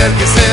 ver que se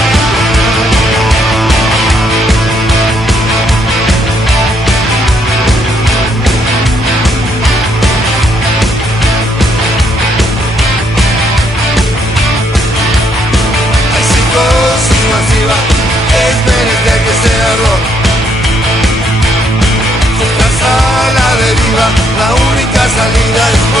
salida es.